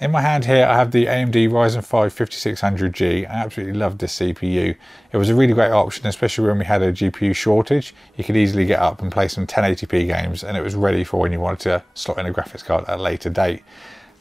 In my hand here, I have the AMD Ryzen 5 5600G. I absolutely love this CPU. It was a really great option, especially when we had a GPU shortage. You could easily get up and play some 1080p games, and it was ready for when you wanted to slot in a graphics card at a later date.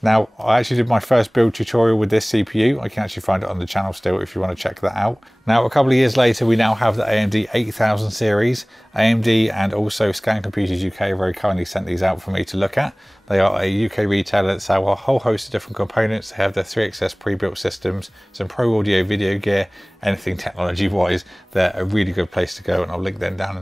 Now, I actually did my first build tutorial with this CPU. I can actually find it on the channel still if you want to check that out. Now, a couple of years later, we now have the AMD 8000 series. AMD and also Scan Computers UK very kindly sent these out for me to look at. They are a UK retailer that sell a whole host of different components. They have their 3XS pre-built systems, some pro audio video gear, anything technology-wise. They're a really good place to go and I'll link them down in the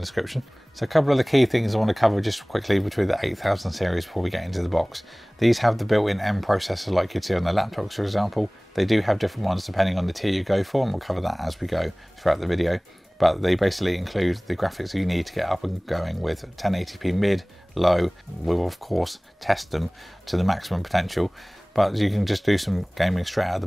description. So a couple of the key things I want to cover just quickly between the 8000 series before we get into the box. These have the built-in M processor like you'd see on the laptops, for example. They do have different ones depending on the tier you go for, and we'll cover that as we go throughout the video. But they basically include the graphics you need to get up and going with 1080p mid, low. We'll of course test them to the maximum potential, but you can just do some gaming straight out of the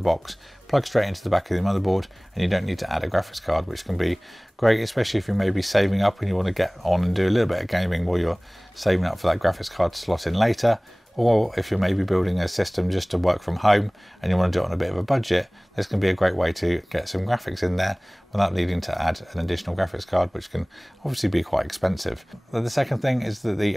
box plug straight into the back of the motherboard and you don't need to add a graphics card which can be great especially if you're maybe saving up and you want to get on and do a little bit of gaming while you're saving up for that graphics card slot in later or if you're maybe building a system just to work from home and you want to do it on a bit of a budget this can be a great way to get some graphics in there without needing to add an additional graphics card which can obviously be quite expensive the second thing is that the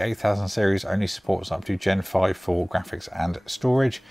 8000 series only supports up to gen 5 for graphics and storage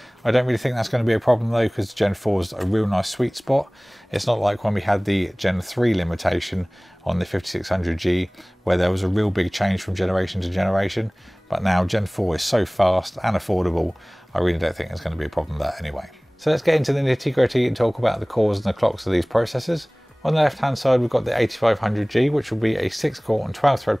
I don't really think that's going to be a problem though because Gen 4 is a real nice sweet spot. It's not like when we had the Gen 3 limitation on the 5600G where there was a real big change from generation to generation. But now Gen 4 is so fast and affordable, I really don't think there's going to be a problem there anyway. So let's get into the nitty gritty and talk about the cores and the clocks of these processors. On the left hand side we've got the 8500G which will be a 6 core and 12 thread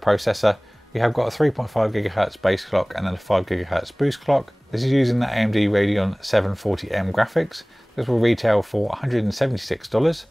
processor. We have got a 3.5 GHz base clock and then a 5 GHz boost clock. This is using the AMD Radeon 740M graphics. This will retail for $176.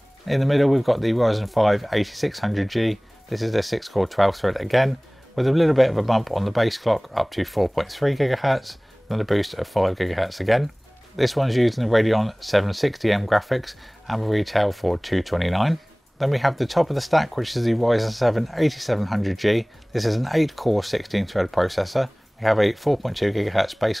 In the middle we've got the Ryzen 5 8600G. This is a 6 core 12 thread again with a little bit of a bump on the base clock up to 4.3 GHz then a boost of 5 GHz again. This one's using the Radeon 760M graphics and will retail for 229 Then we have the top of the stack which is the Ryzen 7 8700G. This is an 8 core 16 thread processor we have a 4.2 GHz base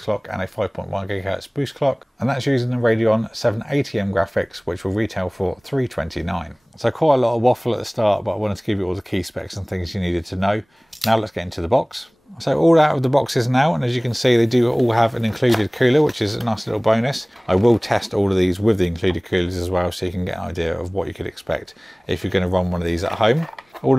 clock and a 5.1 GHz boost clock, and that's using the Radeon 780M graphics, which will retail for 329 So quite a lot of waffle at the start, but I wanted to give you all the key specs and things you needed to know. Now let's get into the box. So all out of the boxes now, and as you can see, they do all have an included cooler, which is a nice little bonus. I will test all of these with the included coolers as well, so you can get an idea of what you could expect if you're going to run one of these at home. All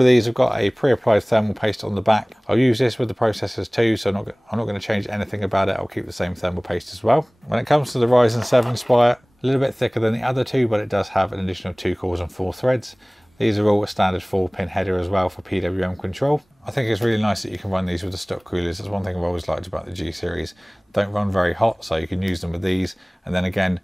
of these have got a pre-applied thermal paste on the back. I'll use this with the processors too, so I'm not, I'm not going to change anything about it. I'll keep the same thermal paste as well. When it comes to the Ryzen 7 Spire, a little bit thicker than the other two, but it does have an additional two cores and four threads. These are all a standard four pin header as well for PWM control. I think it's really nice that you can run these with the stock coolers. That's one thing I've always liked about the G series. Don't run very hot, so you can use them with these. And then again,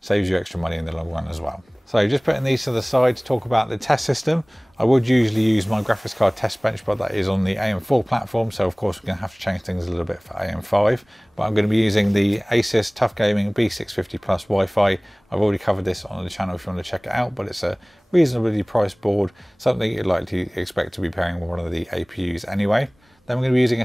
saves you extra money in the long run as well. So just putting these to the side to talk about the test system. I would usually use my graphics card test bench, but that is on the AM4 platform. So of course we're gonna to have to change things a little bit for AM5, but I'm gonna be using the Asus TUF Gaming B650 Plus Wi-Fi. I've already covered this on the channel if you want to check it out, but it's a reasonably priced board, something you'd likely expect to be pairing with one of the APUs anyway. Then we're going to be using a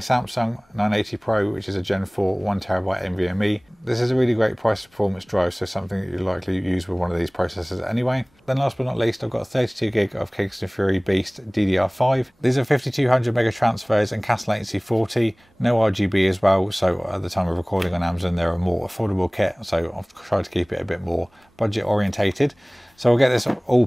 Samsung 980 Pro, which is a Gen 4 1TB NVMe. This is a really great price performance drive, so something that you'll likely use with one of these processors anyway. Then last but not least, I've got 32 gig of Kingston Fury Beast DDR5. These are 5200 mega transfers and CAS latency 40, no RGB as well, so at the time of recording on Amazon, they're a more affordable kit, so I've tried to keep it a bit more budget orientated. So I'll get this all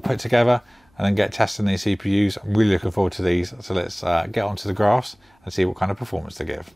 put together and then get testing these CPUs. I'm really looking forward to these. So let's uh, get onto the graphs and see what kind of performance they give.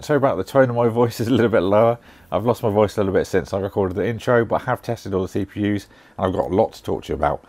Sorry about the tone of my voice is a little bit lower. I've lost my voice a little bit since I recorded the intro, but I have tested all the CPUs and I've got a lot to talk to you about.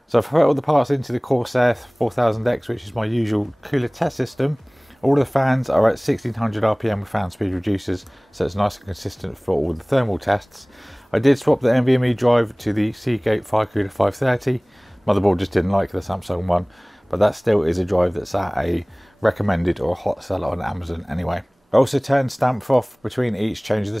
So I've put all the parts into the Corsair 4000X, which is my usual cooler test system. All of the fans are at 1600 RPM with fan speed reducers, so it's nice and consistent for all the thermal tests. I did swap the NVMe drive to the Seagate FireCuda 530. Motherboard just didn't like the Samsung one, but that still is a drive that's at a recommended or a hot seller on Amazon anyway. I also turned stamp off between each change of the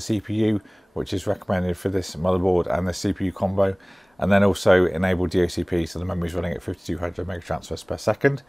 CPU, which is recommended for this motherboard and the CPU combo, and then also enable DOCP so the memory is running at 5200 megatransfers per second.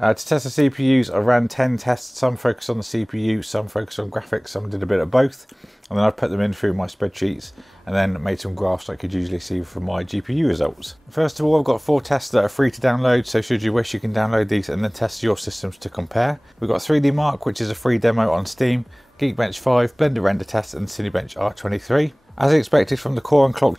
Uh, to test the CPUs, I ran 10 tests, some focused on the CPU, some focused on graphics, some did a bit of both. And then I put them in through my spreadsheets and then made some graphs I could usually see from my GPU results. First of all, I've got four tests that are free to download, so should you wish you can download these and then test your systems to compare. We've got 3D Mark, which is a free demo on Steam, Geekbench 5, Blender Render Test and Cinebench R23. As expected from the core and clock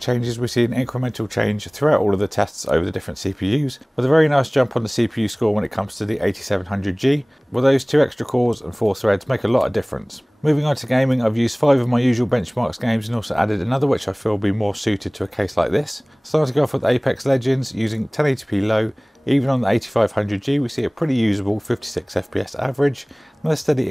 changes, we see an incremental change throughout all of the tests over the different CPUs, with a very nice jump on the CPU score when it comes to the 8700G, where those two extra cores and four threads make a lot of difference. Moving on to gaming, I've used five of my usual benchmarks games and also added another which I feel will be more suited to a case like this. Starting off with Apex Legends using 1080p low, even on the 8500G we see a pretty usable 56 FPS average and a steady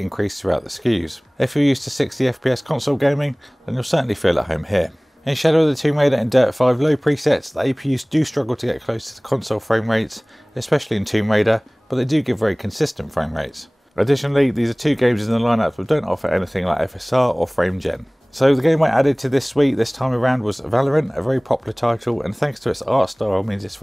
increase throughout the SKUs. If you're used to 60 FPS console gaming, then you'll certainly feel at home here. In Shadow of the Tomb Raider and Dirt 5 low presets, the APUs do struggle to get close to the console frame rates, especially in Tomb Raider, but they do give very consistent frame rates. Additionally, these are two games in the lineup that don't offer anything like FSR or FrameGen. So the game I added to this suite this time around was Valorant, a very popular title, and thanks to its art style means it's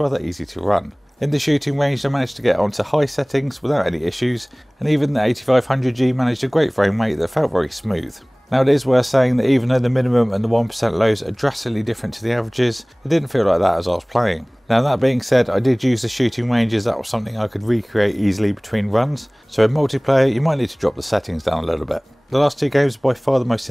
rather easy to run. In the shooting range I managed to get onto high settings without any issues and even the 8500G managed a great frame rate that felt very smooth. Now it is worth saying that even though the minimum and the 1% lows are drastically different to the averages, it didn't feel like that as I was playing. Now that being said, I did use the shooting ranges, that was something I could recreate easily between runs, so in multiplayer you might need to drop the settings down a little bit. The last two games are by far the most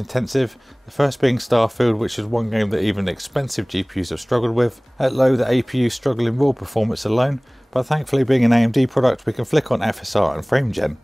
intensive, the first being Starfield which is one game that even expensive GPUs have struggled with. At low the APU struggle in raw performance alone, but thankfully being an AMD product we can flick on FSR and FrameGen,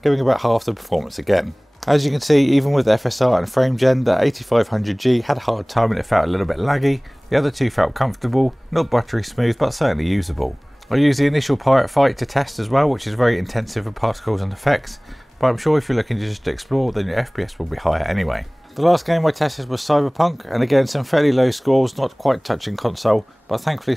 giving about half the performance again. As you can see, even with FSR and FrameGen, the 8500G had a hard time and it felt a little bit laggy. The other two felt comfortable, not buttery smooth, but certainly usable. I used the initial Pirate Fight to test as well, which is very intensive for particles and effects, but I'm sure if you're looking to just explore, then your FPS will be higher anyway. The last game I tested was Cyberpunk, and again some fairly low scores, not quite touching console, but thankfully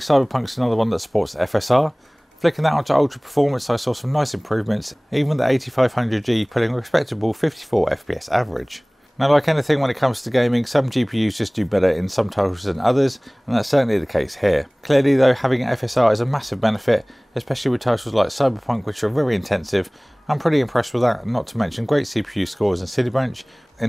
Cyberpunk's another one that supports FSR. Flicking that onto ultra performance I saw some nice improvements, even the 8500G pulling a respectable 54 FPS average. Now like anything when it comes to gaming, some GPUs just do better in some titles than others, and that's certainly the case here. Clearly though, having FSR is a massive benefit, especially with titles like Cyberpunk which are very intensive. I'm pretty impressed with that, not to mention great CPU scores in Cinebench. In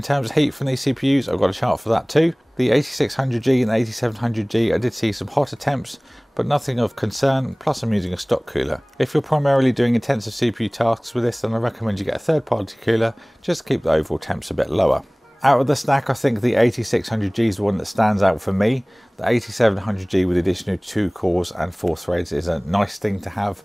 terms of heat from these CPUs, I've got a chart for that too. The 8600G and the 8700G, I did see some hotter temps, but nothing of concern, plus I'm using a stock cooler. If you're primarily doing intensive CPU tasks with this, then I recommend you get a third party cooler, just keep the overall temps a bit lower. Out of the stack, I think the 8600G is the one that stands out for me. The 8700G with additional two cores and four threads is a nice thing to have,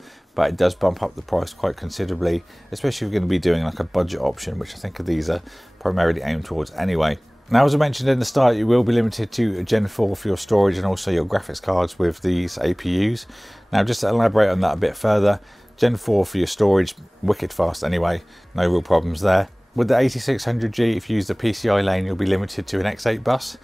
but it does bump up the price quite considerably, especially if you're going to be doing like a budget option, which I think these are primarily aimed towards anyway. Now, as I mentioned in the start, you will be limited to Gen 4 for your storage and also your graphics cards with these APUs. Now, just to elaborate on that a bit further, Gen 4 for your storage, wicked fast anyway, no real problems there. With the 8600G, if you use the PCI lane, you'll be limited to an X8 bus.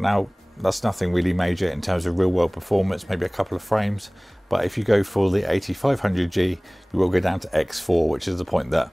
Now, that's nothing really major in terms of real world performance, maybe a couple of frames. But if you go for the 8500G, you will go down to X4, which is the point that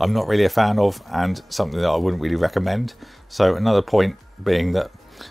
I'm not really a fan of and something that I wouldn't really recommend. So another point being that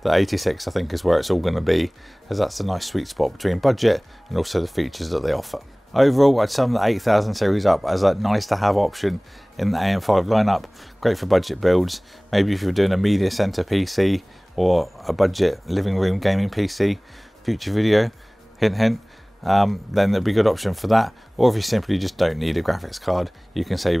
the 86 I think is where it's all going to be as that's a nice sweet spot between budget and also the features that they offer. Overall, I'd sum the 8000 series up as a nice to have option in the AM5 lineup. Great for budget builds. Maybe if you're doing a media center PC or a budget living room gaming PC, future video, hint hint, um, then there'd be a good option for that. Or if you simply just don't need a graphics card, you can save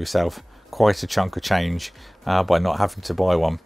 yourself quite a chunk of change uh, by not having to buy one.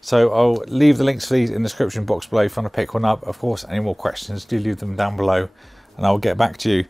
So I'll leave the links for these in the description box below if you want to pick one up. Of course, any more questions, do leave them down below and I'll get back to you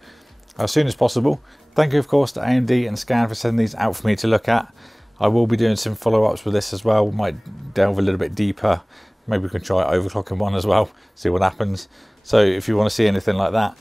as soon as possible. Thank you, of course, to AMD and Scan for sending these out for me to look at. I will be doing some follow-ups with this as well. We might delve a little bit deeper. Maybe we can try overclocking one as well, see what happens. So if you want to see anything like that,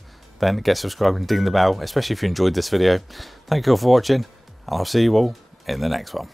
then get subscribed and ding the bell, especially if you enjoyed this video. Thank you all for watching, and I'll see you all in the next one.